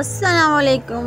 असलकुम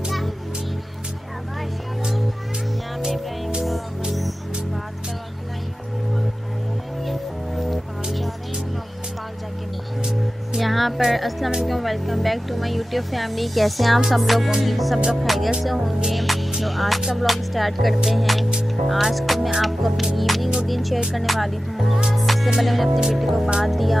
यहाँ पर अस्सलाम वालेकुम welcome back to my YouTube family कैसे हैं आप सब लोग? उम्मीद सब लोग खैरियत से होंगे। तो आज का ब्लॉग स्टार्ट करते हैं। आज को मैं आपको अपनी इवनिंग रूटीन शेयर करने वाली हूँ। इससे पहले मैंने अपने बेटे को बात दिया।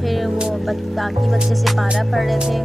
फिर वो बाकी बच्चे से पारा पढ़ रहे थे।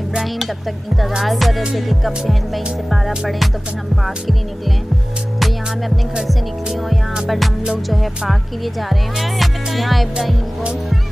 इब्राहिम तब तक इंतज़ार कर रहे थे कि कब बहन बहन से पारा पढ़ें तो फिर हम पार्क के लिए निकलें। तो यहाँ मैं अपने घर से निकली हूँ। यहाँ पर हम लोग जो है पार्क के लिए जा रहे हैं। यहाँ इब्राहिम को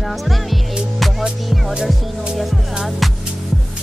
रास्ते में एक बहुत ही हॉरर सीन हो गया उसके साथ।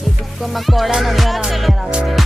एक उसको मकौड़ा नज़र आ गया रास्ते में।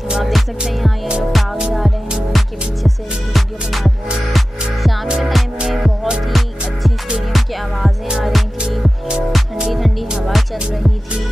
तो आप देख सकते हैं यहाँ ये लोग पाग जा रहे हैं, उनके पीछे से वीडियो बना रहे हैं। शाम के टाइम में बहुत ही अच्छी स्टेडियम की आवाज़ें आ रही थी। ठंडी ठंडी हवा चल रही थी।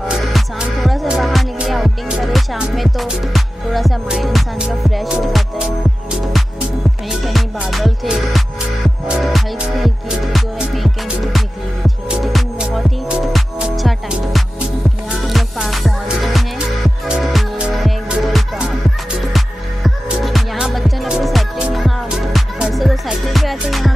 और इंसान थोड़ा सा बाहर निकले आउटिंग करे शाम में तो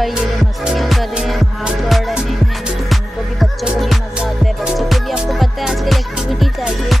पर ये मस्तियाँ कर रहे हैं भाग दौड़ रहे हैं, उनको भी बच्चों को भी मज़ा आता है। बच्चों को भी आपको पता है आजकल एक्टिविटी चाहिए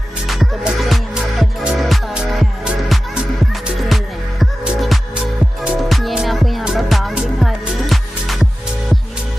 तो बच्चे यहाँ पर जो है पार्क में आए खेल रहे हैं। ये मैं आपको यहाँ पर पार्क दिखा रही हूँ।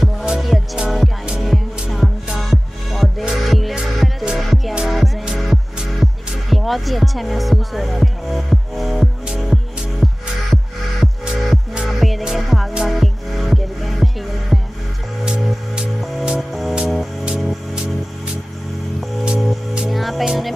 बहुत ही अच्छा टाइम है, शाम का, पौधे चिड़ियों की आवाज़ें बहुत ही अच्छा महसूस हो रहा था।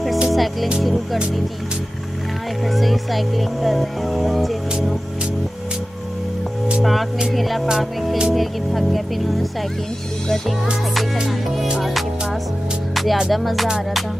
फिर से साइकिलिंग शुरू कर दी थी। यहाँ फिर से ये साइकिलिंग कर रहे हैं बच्चे तीनों। पार्क में खेला, पार्क में खेल खेल के थक गया। फिर इन्होंने साइकिलिंग शुरू कर दी। इनको साइकिल चलाने में पार्क के पास ज़्यादा मज़ा आ रहा था।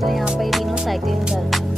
तो यहाँ पर तीनों साइकिलिंग कर रहे हैं।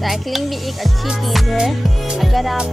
साइकिलिंग भी एक अच्छी चीज़ है। अगर आप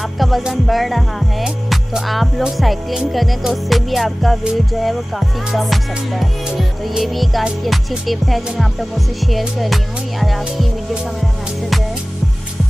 आपका वज़न बढ़ रहा है तो आप लोग साइकिलिंग करें तो उससे भी आपका वेट जो है वो काफ़ी कम हो सकता है। तो ये भी एक आज की अच्छी टिप है जो मैं आप लोगों से शेयर कर रही हूँ। या आपकी वीडियो का मेरा मैसेज है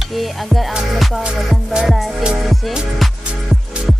कि अगर आप लोग का वज़न बढ़ रहा है तेज़ी से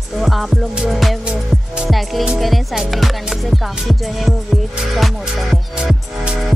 तो आप लोग जो है वो साइकिलिंग करें। साइकिलिंग करने से काफ़ी जो है वो वेट कम होता है।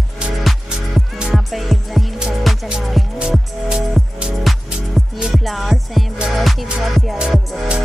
satisfacción.